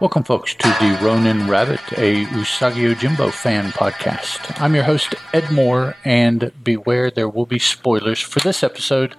Welcome, folks, to the Ronin Rabbit, a Usagi Yojimbo fan podcast. I'm your host, Ed Moore, and beware there will be spoilers for this episode,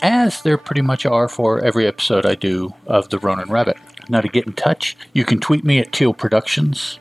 as there pretty much are for every episode I do of the Ronin Rabbit. Now, to get in touch, you can tweet me at Teal Productions.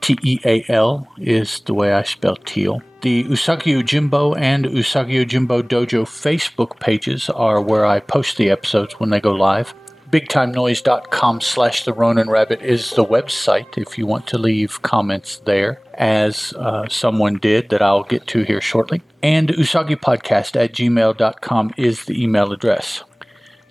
T E A L is the way I spell teal. The Usagi Yojimbo and Usagi Yojimbo Dojo Facebook pages are where I post the episodes when they go live bigtimenoise.com slash the Ronin Rabbit is the website if you want to leave comments there, as uh, someone did that I'll get to here shortly. And usagipodcast at gmail.com is the email address.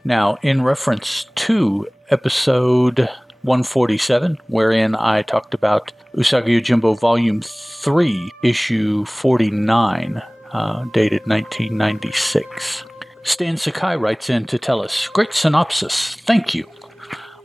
Now, in reference to episode 147, wherein I talked about Usagi Yojimbo Volume 3, Issue 49, uh, dated 1996. Stan Sakai writes in to tell us Great synopsis, thank you.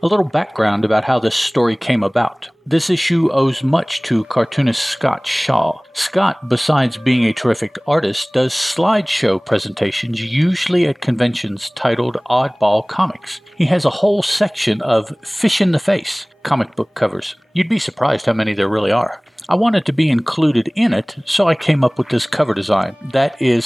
A little background about how this story came about. This issue owes much to cartoonist Scott Shaw. Scott, besides being a terrific artist, does slideshow presentations, usually at conventions titled Oddball Comics. He has a whole section of fish in the face comic book covers. You'd be surprised how many there really are. I wanted to be included in it, so I came up with this cover design. That is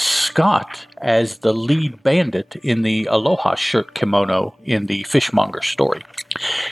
Scott as the lead bandit in the Aloha shirt kimono in the Fishmonger story.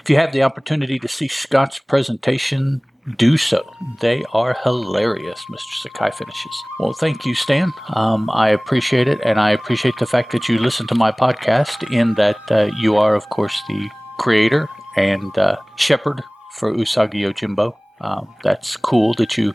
If you have the opportunity to see Scott's presentation, do so. They are hilarious, Mr. Sakai finishes. Well, thank you, Stan. Um, I appreciate it, and I appreciate the fact that you listen to my podcast, in that uh, you are, of course, the creator and uh, shepherd for Usagi Yojimbo. Um, that's cool that you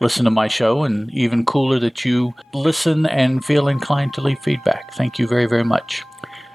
listen to my show, and even cooler that you listen and feel inclined to leave feedback. Thank you very, very much.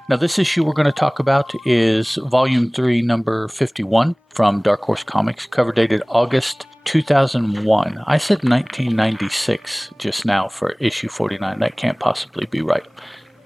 Now, this issue we're going to talk about is Volume 3, Number 51 from Dark Horse Comics, cover dated August 2001. I said 1996 just now for issue 49. That can't possibly be right.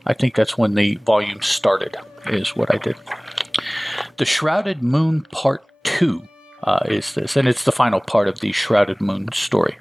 I think that's when the volume started, is what I did. The Shrouded Moon Part 2 uh, is this, and it's the final part of the Shrouded Moon story.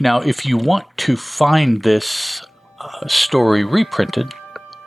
Now, if you want to find this uh, story reprinted,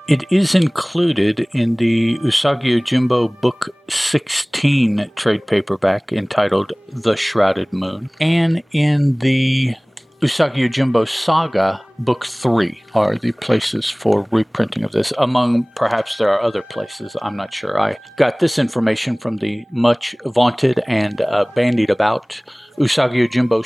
it is included in the Usagi Yojimbo Book 16 trade paperback entitled The Shrouded Moon, and in the Usagi Yojimbo Saga Book 3 are the places for reprinting of this. Among perhaps there are other places, I'm not sure. I got this information from the much vaunted and uh, bandied about Usagi Yojimbo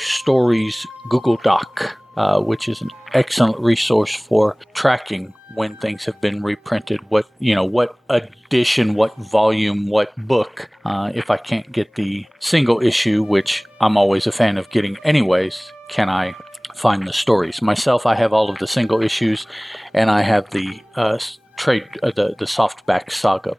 Stories Google Doc. Uh, which is an excellent resource for tracking when things have been reprinted. What you know, what edition, what volume, what book. Uh, if I can't get the single issue, which I'm always a fan of getting anyways, can I find the stories. Myself, I have all of the single issues, and I have the uh, trade uh, the the softback saga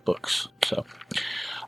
books. So,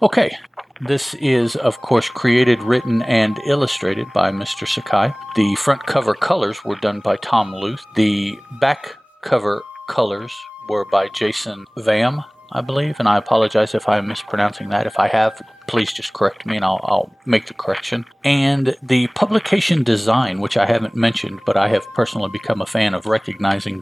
okay. This is, of course, created, written, and illustrated by Mr. Sakai. The front cover colors were done by Tom Luth. The back cover colors were by Jason Hvam. I believe, and I apologize if I'm mispronouncing that. If I have, please just correct me and I'll, I'll, make the correction. And the publication design, which I haven't mentioned, but I have personally become a fan of recognizing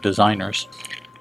designers.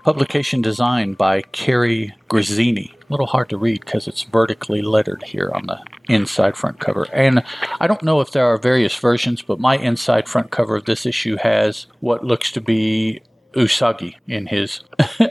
Publication design by Cary Grazzini. A little hard to read because it's vertically lettered here on the inside front cover. And I don't know if there are various versions, but my inside front cover of this issue has what looks to be Usagi in his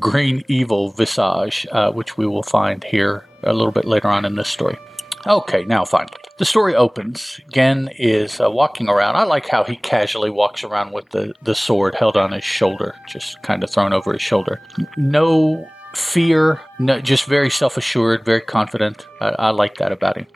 green evil visage, uh, which we will find here a little bit later on in this story. Okay, now finally. The story opens. Gen is uh, walking around. I like how he casually walks around with the, the sword held on his shoulder, just kind of thrown over his shoulder. No fear, no, just very self assured, very confident. I, I like that about him.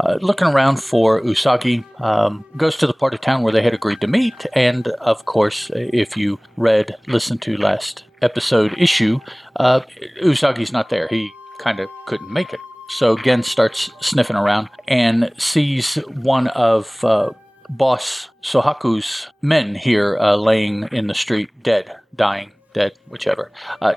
Uh, looking around for Usagi, um, goes to the part of town where they had agreed to meet, and of course, if you read, listened to last episode issue, uh, Usagi's not there. He kind of couldn't make it. So Gen starts sniffing around and sees one of uh, boss Sohaku's men here uh, laying in the street, dead, dying dead, whichever. Uh,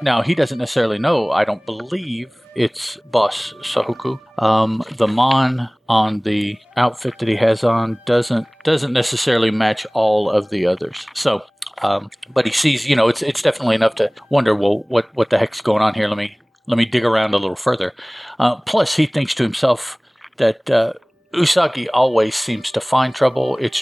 now, he doesn't necessarily know, I don't believe it's Boss Sohaku. Um, the Mon on the outfit that he has on doesn't doesn't necessarily match all of the others. So, um, but he sees, you know, it's it's definitely enough to wonder, well, what what the heck's going on here? Let me let me dig around a little further. Uh, plus, he thinks to himself, that uh, Usagi always seems to find trouble. It's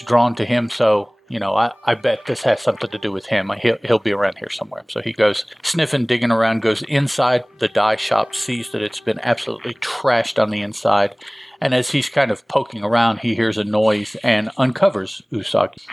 drawn to him, so you know, I, I bet this has something to do with him. He'll, he'll be around here somewhere. So he goes sniffing, digging around, goes inside the dye shop, sees that it's been absolutely trashed on the inside. And as he's kind of poking around, he hears a noise and uncovers Usagi.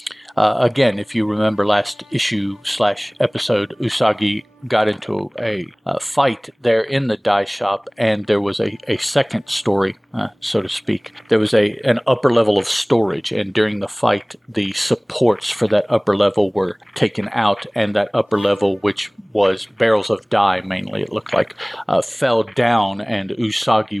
Uh, again, if you remember last issue slash episode, Usagi got into a, a, fight there in the dye shop, and there was a, a second story, uh, so to speak. There was a an upper level of storage, and during the fight, the supports for that upper level were taken out, and that upper level, which was barrels of dye mainly, it looked like, uh, fell down, and Usagi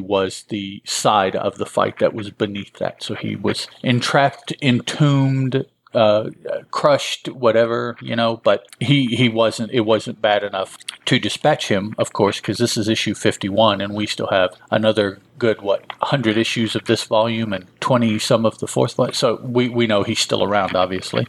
was the side of the fight that was beneath that. So he was entrapped, entombed, uh, crushed, whatever, you know, but he, he wasn't, it wasn't bad enough to dispatch him, of course, because this is issue 51 and we still have another good, what, 100 issues of this volume and 20 some of the fourth volume. So we, we know he's still around, obviously.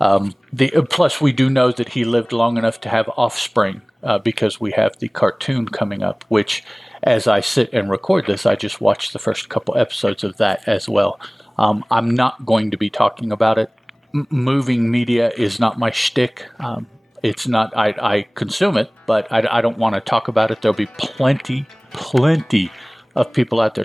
Um, the, plus, we do know that he lived long enough to have offspring uh, because we have the cartoon coming up, which, as I sit and record this, I just watched the first couple episodes of that as well. Um, I'm not going to be talking about it. M- moving media is not my shtick. Um, it's not, I, I, consume it, but I, I don't want to talk about it. There'll be plenty, plenty of people out there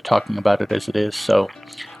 talking about it as it is. So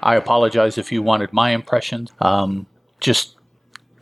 I apologize if you wanted my impressions. Um, just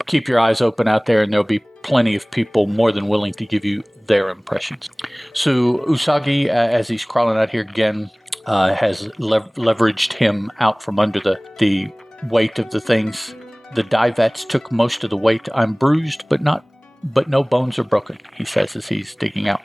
keep your eyes open out there, and there'll be plenty of people more than willing to give you their impressions. So Usagi, uh, as he's crawling out here again, uh, has lev- leveraged him out from under the, the weight of the things. The dye vats took most of the weight. I'm bruised, but not but no bones are broken, he says as he's digging out.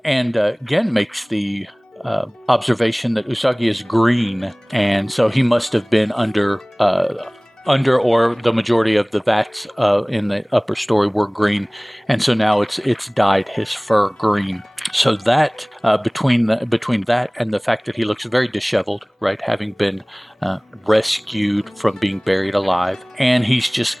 And uh, Gen makes the uh, observation that Usagi is green, and so he must have been under uh, under or the majority of the vats uh, in the upper story were green, and so now it's it's dyed his fur green. So that uh, between the, between that and the fact that he looks very disheveled, right, having been uh, rescued from being buried alive, and he's just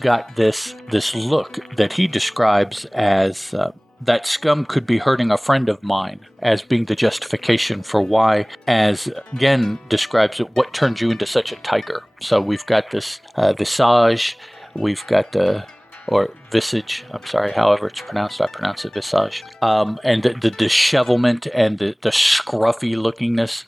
got this this look that he describes as uh, that scum could be hurting a friend of mine as being the justification for why, as Gen describes it, what turns you into such a tiger. So we've got this uh, visage, we've got the or visage. I'm sorry, however it's pronounced, I pronounce it visage. Um, and the, the dishevelment and the, the scruffy lookingness,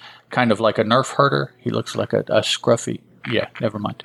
kind of like a nerf herder. He looks like a, a scruffy. Yeah, never mind.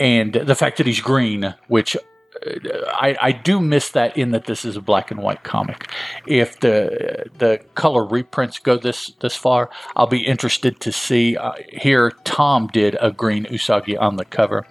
And the fact that he's green, which I, I do miss that in that this is a black and white comic. If the the color reprints go this this far, I'll be interested to see. Uh, here, Tom did a green Usagi on the cover,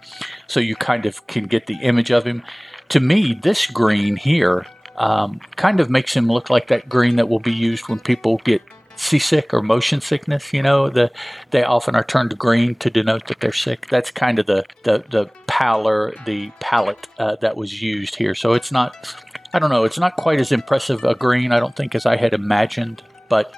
so you kind of can get the image of him. To me, this green here um, kind of makes him look like that green that will be used when people get seasick or motion sickness. You know, the they often are turned green to denote that they're sick. That's kind of the the the pallor, the palette uh, that was used here. So it's not, I don't know, it's not quite as impressive a green, I don't think, as I had imagined, but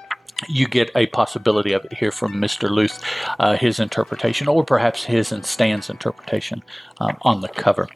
you get a possibility of it here from Mr. Luth, uh, his interpretation, or perhaps his and Stan's interpretation um, on the cover.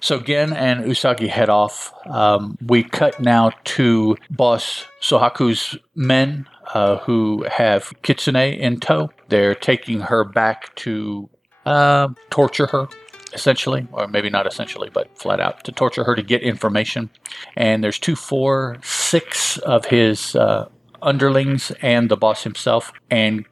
So Gen and Usagi head off. Um, we cut now to boss Sohaku's men uh, who have Kitsune in tow. They're taking her back to uh, torture her essentially, or maybe not essentially, but flat out to torture her to get information. And there's two, four, six of his uh, underlings and the boss himself. And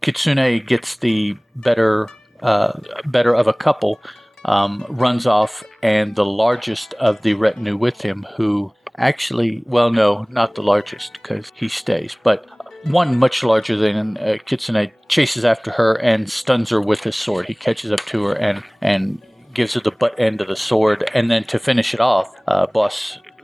Kitsune gets the better, uh, better of a couple. Um, runs off, and the largest of the retinue with him, who actually, well, no, not the largest because he stays, but one much larger than uh, Kitsune chases after her and stuns her with his sword. He catches up to her and and gives her the butt end of the sword, and then to finish it off, uh, boss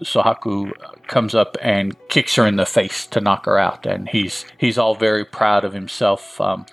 Sohaku comes up and kicks her in the face to knock her out, and he's he's all very proud of himself. Um,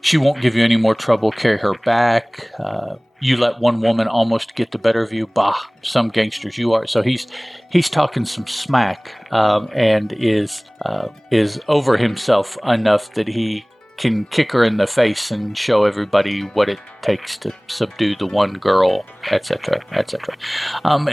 she won't give you any more trouble. Carry her back. Uh, you let one woman almost get the better of you. Bah, some gangsters you are. So he's he's talking some smack um, and is uh, is over himself enough that he can kick her in the face and show everybody what it takes to subdue the one girl, etc., etc. Um,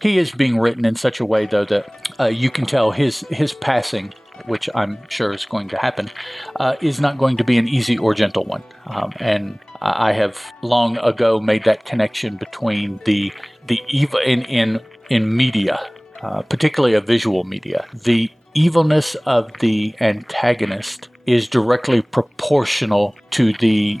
he is being written in such a way, though, that uh, you can tell his his passing which I'm sure is going to happen, uh, is not going to be an easy or gentle one. Um, and I have long ago made that connection between the the evil in in in media, uh, particularly a visual media, the evilness of the antagonist is directly proportional to the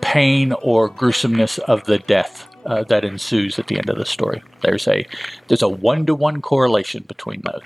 pain or gruesomeness of the death uh, that ensues at the end of the story. There's a there's a one to one correlation between those.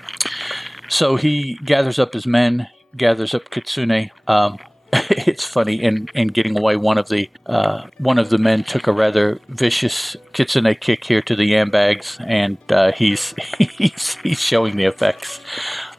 So he gathers up his men, gathers up Kitsune. Um, it's funny in, in getting away. One of the uh, one of the men took a rather vicious kitsune kick here to the yam bags, and uh, he's he's he's showing the effects.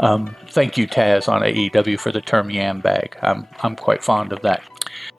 Um, thank you, Taz on AEW for the term yam bag. I'm I'm quite fond of that.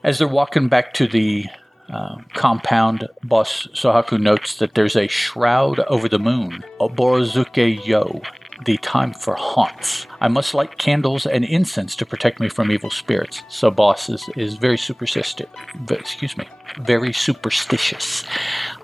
As they're walking back to the uh, compound, Boss Sohaku notes that there's a shroud over the moon, Oborozuke Yo, the time for haunts. I must light candles and incense to protect me from evil spirits. So Boss is, is very superstitious. Excuse me, very superstitious,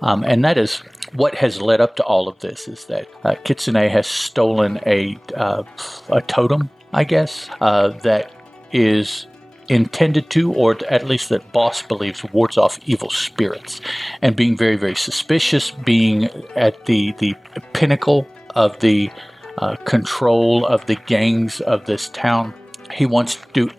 um, and that is what has led up to all of this. Is that uh, Kitsune has stolen a uh, a totem, I guess, uh, that is intended to, or at least that boss believes wards off evil spirits, and being very, very suspicious, being at the the pinnacle of the uh, control of the gangs of this town. He wants to do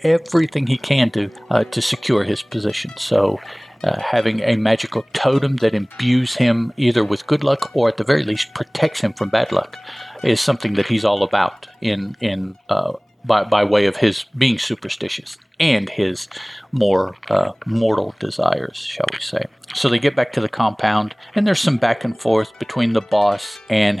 everything he can to uh, to secure his position. So. Uh, having a magical totem that imbues him either with good luck or at the very least protects him from bad luck is something that he's all about in in uh, by, by way of his being superstitious and his more uh, mortal desires, shall we say. So they get back to the compound, and there's some back and forth between the boss and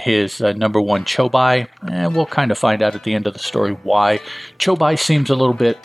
his uh, number one Chobai. And we'll kind of find out at the end of the story why. Chobai seems a little bit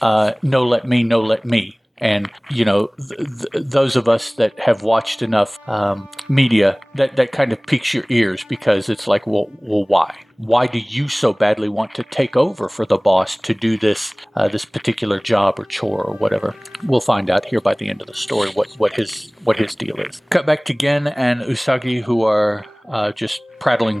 uh, no let me, no let me and you know, th- th- those of us that have watched enough um, media, that that kind of piques your ears because it's like, well, well, why? Why do you so badly want to take over for the boss to do this uh, this particular job or chore or whatever? We'll find out here by the end of the story what what his what his deal is. Cut back to Gen and Usagi, who are uh, just prattling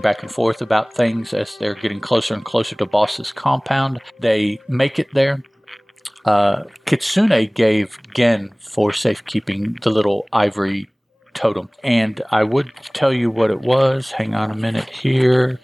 back and forth about things as they're getting closer and closer to Boss's compound. They make it there uh, Kitsune gave Gen for safekeeping the little ivory totem. And I would tell you what it was. Hang on a minute here.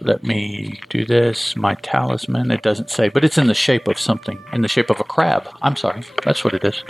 Let me do this. My talisman. It doesn't say, but it's in the shape of something, in the shape of a crab. I'm sorry. That's what it is.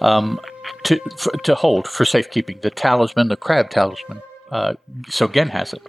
Um, to, for, to hold for safekeeping. The talisman, the crab talisman. Uh, so Gen has it.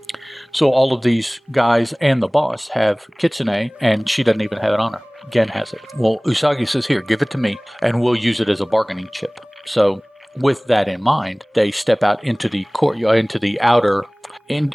So all of these guys and the boss have Kitsune, and she doesn't even have it on her. Gen has it. Well, Usagi says, Here, give it to me, and we'll use it as a bargaining chip. So, with that in mind, they step out into the courtyard, into the outer, in,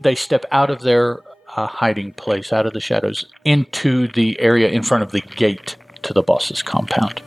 they step out of their uh, hiding place, out of the shadows, into the area in front of the gate to the boss's compound.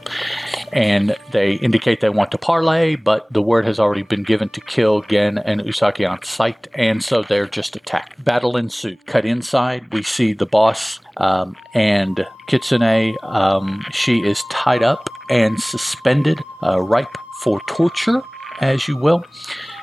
And they indicate they want to parley, but the word has already been given to kill Gen and Usagi on sight, and so they're just attacked. Battle ensues. Cut inside, we see the boss um, and Kitsune. Um, she is tied up and suspended, uh, ripe for torture, as you will.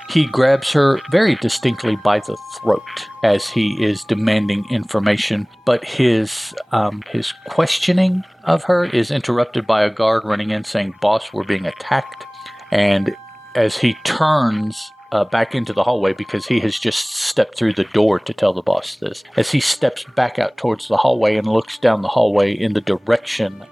He grabs her very distinctly by the throat as he is demanding information, but his um, his questioning of her is interrupted by a guard running in saying, "Boss, we're being attacked." And as he turns uh, back into the hallway because he has just stepped through the door to tell the boss this. As he steps back out towards the hallway and looks down the hallway in the direction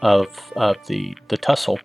of, of the, the tussle,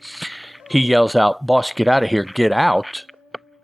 he yells out, Boss, get out of here, get out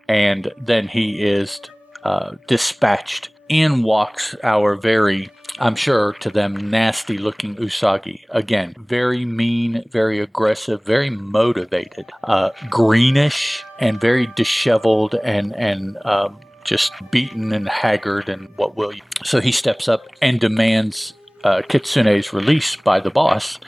and then he is uh, dispatched. In walks our very, I'm sure to them, nasty looking Usagi. Again, very mean, very aggressive, very motivated, uh, greenish, and very disheveled and, and um, just beaten and haggard and what will you. So he steps up and demands uh, Kitsune's release by the boss.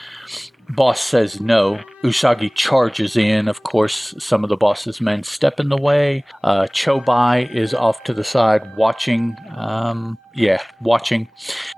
Boss says no. Usagi charges in. Of course, some of the boss's men step in the way. Uh, Chobai is off to the side watching. Um, yeah, watching.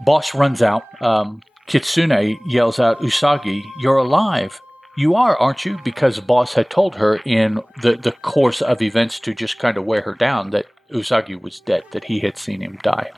Boss runs out. Um, Kitsune yells out, Usagi, you're alive. You are, aren't you? Because Boss had told her in the, the course of events to just kind of wear her down that Usagi was dead, that he had seen him die.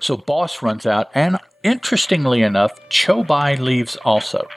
So Boss runs out, and interestingly enough, Chobai leaves also.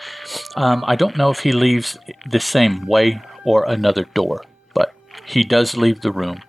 Um, I don't know if he leaves the same way or another door, but he does leave the room.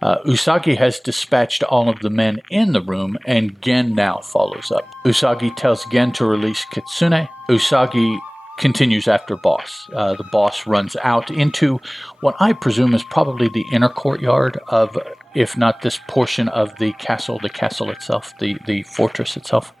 Uh, Usagi has dispatched all of the men in the room, and Gen now follows up. Usagi tells Gen to release Kitsune. Usagi continues after boss. Uh, the boss runs out into what I presume is probably the inner courtyard of, if not this portion of the castle, the castle itself, the, the fortress itself.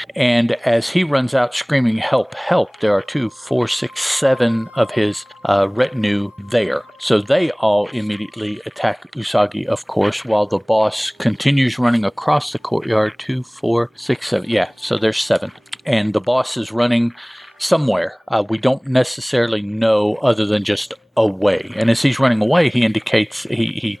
And as he runs out screaming, Help, help, there are two, four, six, seven of his uh, retinue there. So they all immediately attack Usagi, of course, while the boss continues running across the courtyard. Two, four, six, seven. Yeah, so there's seven. And the boss is running somewhere. Uh, we don't necessarily know other than just away. And as he's running away, he indicates, he, he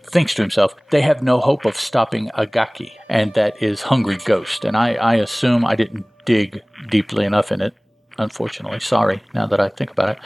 thinks to himself, they have no hope of stopping Agaki, and that is Hungry Ghost. And I, I assume I didn't dig deeply enough in it, unfortunately. Sorry, now that I think about it.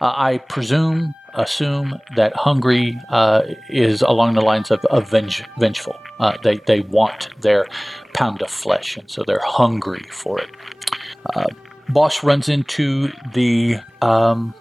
Uh, I presume, assume that Hungry uh, is along the lines of, of venge, vengeful. Uh, they, they want their pound of flesh, and so they're hungry for it. Boss runs into the um,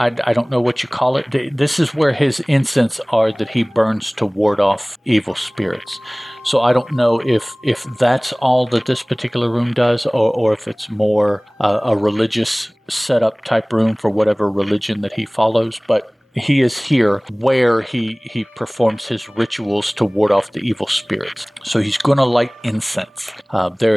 I, I, don't know what you call it. This is where his incense are that he burns to ward off evil spirits. So I don't know if if that's all that this particular room does, or, or if it's more uh, a religious setup type room for whatever religion that he follows. But he is here where he he performs his rituals to ward off the evil spirits. So he's going to light incense. Uh, there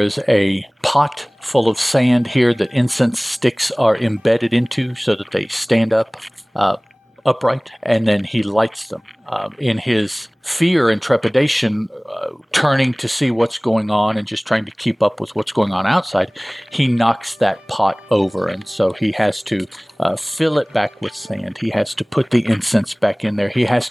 is a pot full of sand here that incense sticks are embedded into, so that they stand up. Uh, upright, and then he lights them. Um, in his fear and trepidation, uh, turning to see what's going on and just trying to keep up with what's going on outside, he knocks that pot over, and so he has to uh, fill it back with sand. He has to put the incense back in there. He has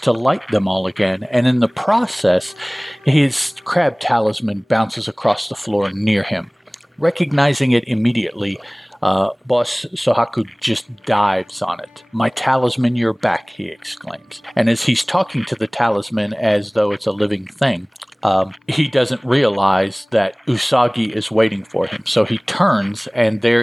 to light them all again, and in the process, his crab talisman bounces across the floor near him. Recognizing it immediately, uh, Boss Sohaku just dives on it. My talisman, you're back, he exclaims. And as he's talking to the talisman as though it's a living thing, um, he doesn't realize that Usagi is waiting for him. So he turns, and there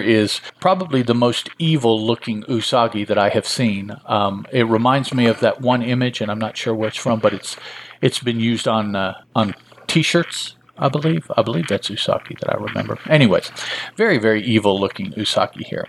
is probably the most evil looking Usagi that I have seen. Um, it reminds me of that one image, and I'm not sure where it's from, but it's it's been used on uh, on T-shirts I believe. I believe that's Usagi that I remember. Anyways, very, very evil looking Usagi here.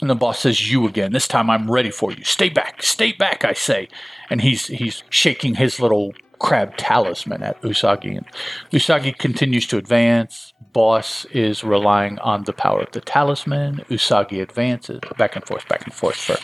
And the boss says, "You again. This time I'm ready for you. Stay back. Stay back, I say." And he's he's shaking his little crab talisman at Usagi. And Usagi continues to advance. Boss is relying on the power of the talisman. Usagi advances back and forth, back and forth for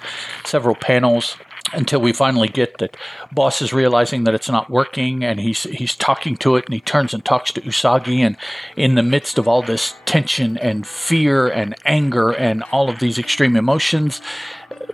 several panels until we finally get that boss is realizing that it's not working and he's he's talking to it and he turns and talks to Usagi and in the midst of all this tension and fear and anger and all of these extreme emotions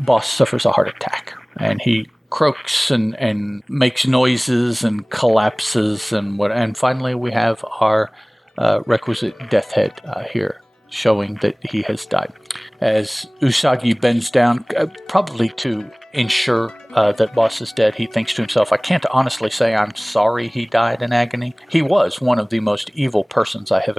boss suffers a heart attack and he croaks and, and makes noises and collapses and what and finally we have our uh, requisite death head uh, here showing that he has died. As Usagi bends down uh, probably to ensure uh, that Boss is dead, he thinks to himself, I can't honestly say I'm sorry he died in agony. He was one of the most evil persons I have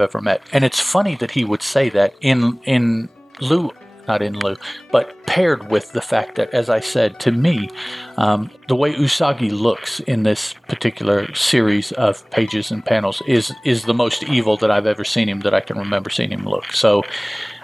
ever met. And it's funny that he would say that in, in lieu not in lieu, but paired with the fact that, as I said, to me, um, the way Usagi looks in this particular series of pages and panels is is the most evil that I've ever seen him that I can remember seeing him look. So,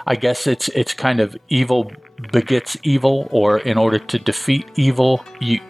I guess it's it's kind of evil begets evil, or in order to defeat evil, you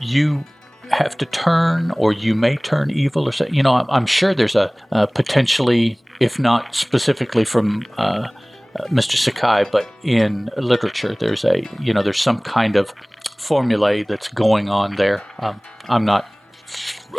you have to turn, or you may turn evil, or so. You know, I'm, I'm sure there's a, a, potentially, if not specifically from. Uh, uh, Mr. Sakai, but in literature, there's a you know there's some kind of formulae that's going on there. Um, I'm not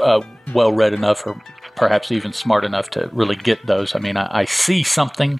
uh, well read enough, or perhaps even smart enough to really get those. I mean, I, I see something,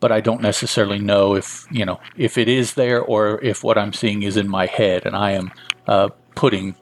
but I don't necessarily know if you know if it is there or if what I'm seeing is in my head, and I am uh, putting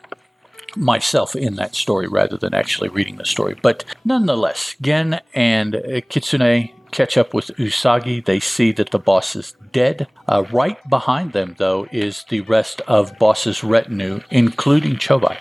myself in that story rather than actually reading the story. But nonetheless, Gen and Kitsune catch up with Usagi. They see that the boss is dead. Uh, right behind them, though, is the rest of Boss's retinue, including Chobai.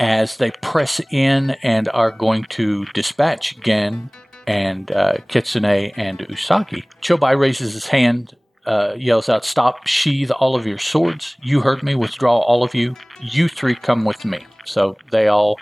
As they press in and are going to dispatch Gen and uh, Kitsune and Usagi. Chobai raises his hand, uh, yells out, Stop, sheathe all of your swords. You heard me, withdraw all of you. You three come with me. So they all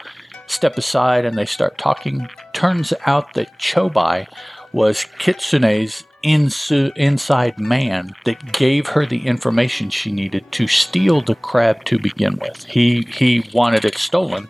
step aside and they start talking. Turns out that Chobai was Kitsune's insu- inside man that gave her the information she needed to steal the crab to begin with. He he wanted it stolen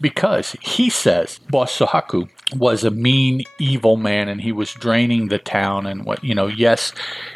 because he says Boss Sohaku was a mean, evil man and he was draining the town and what you know, yes,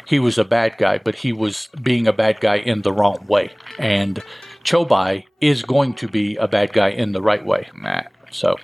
he was a bad guy, but he was being a bad guy in the wrong way. And Chobai is going to be a bad guy in the right way. So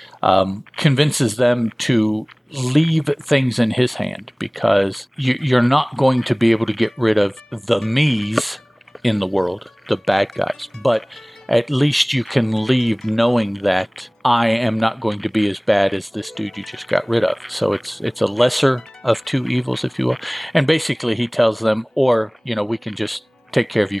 um, convinces them to leave things in his hand because you, are not going to be able to get rid of the me's in the world, the bad guys. But at least you can leave knowing that I am not going to be as bad as this dude you just got rid of. So it's it's a lesser of two evils, if you will. And basically, he tells them, or you know, we can just take care of you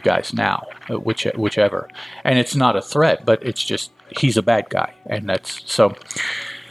guys now, uh, which whichever. And it's not a threat, but it's just he's a bad guy, and that's so.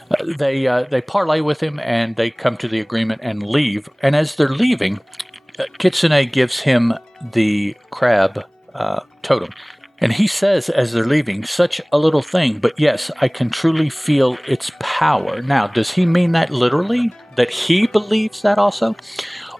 Uh, they uh, they parlay with him and they come to the agreement and leave. And as they're leaving, uh, Kitsune gives him the crab uh, totem. And he says as they're leaving, such a little thing, but yes, I can truly feel its power. Now, does he mean that literally? That he believes that also?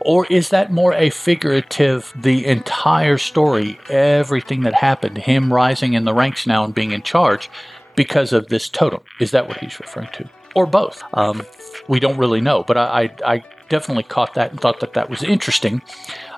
Or is that more a figurative, the entire story, everything that happened, him rising in the ranks now and being in charge because of this totem? Is that what he's referring to? Or both? Um, we don't really know, but I, I, I, definitely caught that and thought that that was interesting.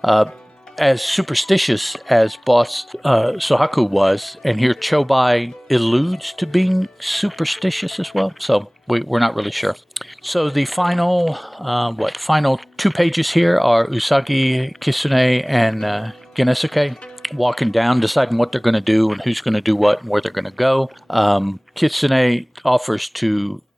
Uh, as superstitious as Boss uh, Sohaku was, and here Chobai alludes to being superstitious as well. So we, are not really sure. So the final, uh, what final two pages here are Usagi, Kitsune, and uh, Genosuke walking down, deciding what they're going to do and who's going to do what and where they're going to go. Um, Kitsune offers to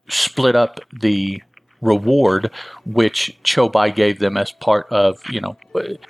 split up the reward which Chobai gave them as part of, you know,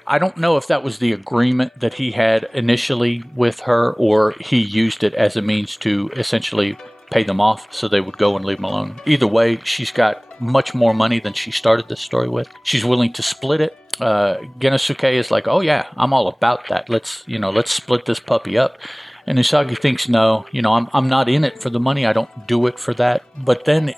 I don't know if that was the agreement that he had initially with her or he used it as a means to essentially pay them off so they would go and leave him alone. Either way, she's got much more money than she started this story with. She's willing to split it. Uh, Genosuke is like, oh yeah, I'm all about that. Let's, you know, let's split this puppy up. And Usagi thinks, no, you know, I'm, I'm not in it for the money. I don't do it for that. But then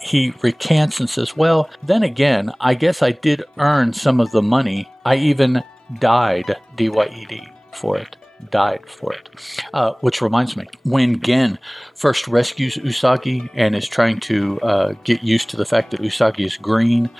he recants and says, well, then again, I guess I did earn some of the money. I even died, D Y E D, for it died for it. Uh, which reminds me, when Gen first rescues Usagi and is trying to uh, get used to the fact that Usagi is green,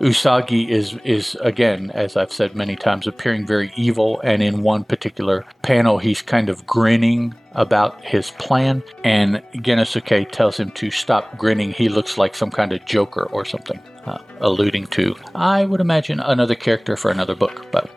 Usagi is is again, as I've said many times, appearing very evil. And in one particular panel, he's kind of grinning about his plan, and Genosuke tells him to stop grinning. He looks like some kind of joker or something, uh, alluding to, I would imagine, another character for another book. But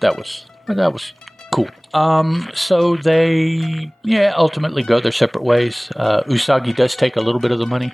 that was that was Cool. Um, so they, yeah, ultimately go their separate ways. Uh, Usagi does take a little bit of the money.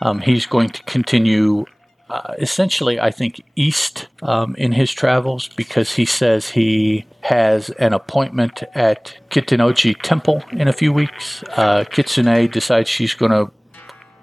Um, he's going to continue, uh, essentially, I think, east um, in his travels because he says he has an appointment at Kitanochi Temple in a few weeks. Uh, Kitsune decides she's going to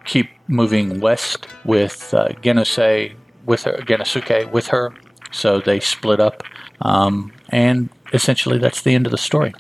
keep moving west with uh, Genose, with her, Genosuke with her. So they split up. Um, and essentially that's the end of the story.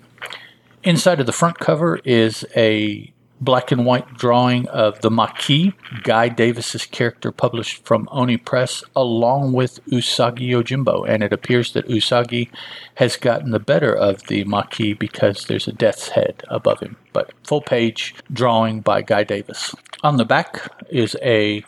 Inside of the front cover is a black and white drawing of the Marquis, Guy Davis's character published from Oni Press, along with Usagi Yojimbo. And it appears that Usagi has gotten the better of the Marquis because there's a death's head above him. But full page drawing by Guy Davis. On the back is a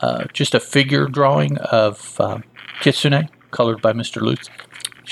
uh, just a figure drawing of uh, Kitsune, colored by Mr. Luth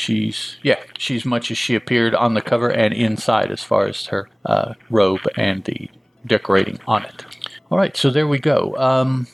she's yeah she's much as she appeared on the cover and inside as far as her uh, robe and the decorating on it all right so there we go um,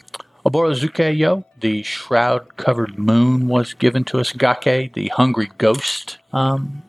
Oborozuke Yo, the shroud covered moon was given to us. Gake, the hungry ghost, um,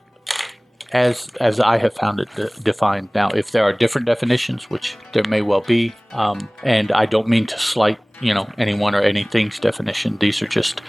as as I have found it de- defined. Now, if there are different definitions, which there may well be, um, and I don't mean to slight you know anyone or anything's definition. These are just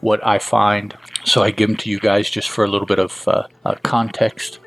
what I find. So I give them to you guys just for a little bit of uh, uh, context.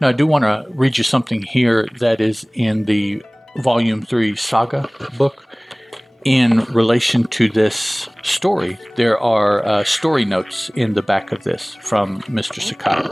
Now, I do want to read you something here that is in the Volume 3 Saga book. in relation to this story, there are uh, story notes in the back of this from Mr. Sakai.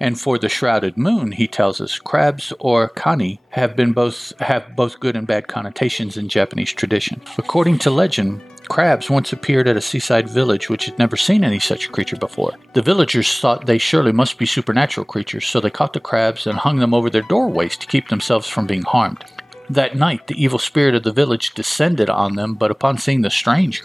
And for the shrouded moon, he tells us crabs or kani have been both have both good and bad connotations in Japanese tradition. According to legend, crabs once appeared at a seaside village which had never seen any such creature before. The villagers thought they surely must be supernatural creatures, so they caught the crabs and hung them over their doorways to keep themselves from being harmed. That night, the evil spirit of the village descended on them, but upon seeing the strange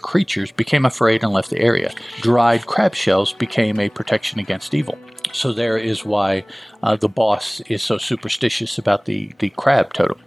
creatures, became afraid and left the area. Dried crab shells became a protection against evil. So there is why uh, the boss is so superstitious about the, the crab totem.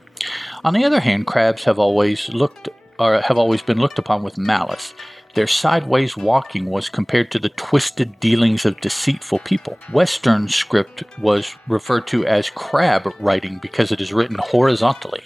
On the other hand, crabs have always looked or have always been looked upon with malice. Their sideways walking was compared to the twisted dealings of deceitful people. Western script was referred to as crab writing because it is written horizontally.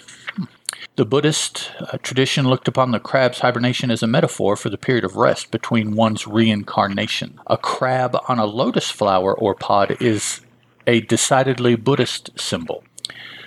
The Buddhist uh, tradition looked upon the crab's hibernation as a metaphor for the period of rest between one's reincarnation. A crab on a lotus flower or pod is a decidedly Buddhist symbol.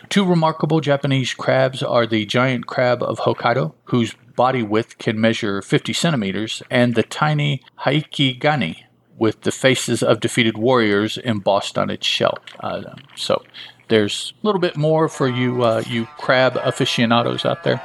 Two remarkable Japanese crabs are the giant crab of Hokkaido, whose body width can measure 50 centimeters, and the tiny Heikegani, with the faces of defeated warriors embossed on its shell. Uh, so there's a little bit more for you uh, you crab aficionados out there.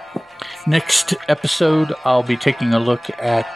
Next episode, I'll be taking a look at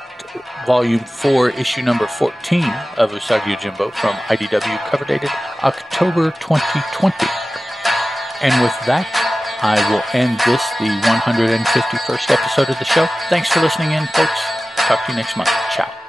volume 4, issue number 14 of Usagi Yojimbo from IDW, cover dated October 2020. And with that, I will end this, the 151st episode of the show. Thanks for listening in, folks. Talk to you next month. Ciao.